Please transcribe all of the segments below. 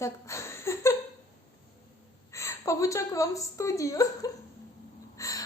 Так. Павучок вам в студію.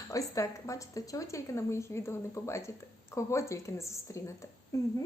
Ось так. Бачите, чого тільки на моїх відео не побачите, кого тільки не зустрінете. Угу.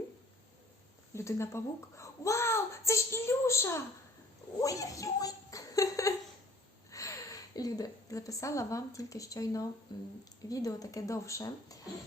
Людина павук. Вау! Це ж Ілюша! Ой-ой-ой! Люди, записала вам тільки щойно відео таке довше.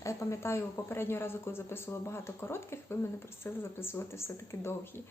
Е, Пам'ятаю, попереднього разу, коли записувала багато коротких, ви мене просили записувати все-таки довгі.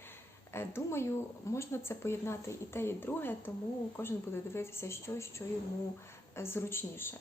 Е, Думаю, можна це поєднати і те, і друге, тому кожен буде дивитися щось, що йому е, зручніше.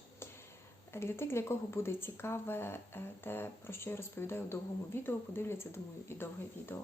Для тих, для кого буде цікаве е, те, про що я розповідаю в довгому відео, подивляться, думаю, і довге відео.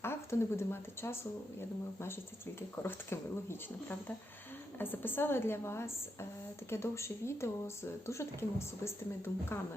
А хто не буде мати часу, я думаю, обмежиться тільки короткими, логічно, правда? Записала для вас таке довше відео з дуже такими особистими думками.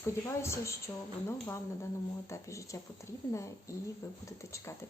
Сподіваюся, що воно вам на даному етапі життя потрібне і ви будете чекати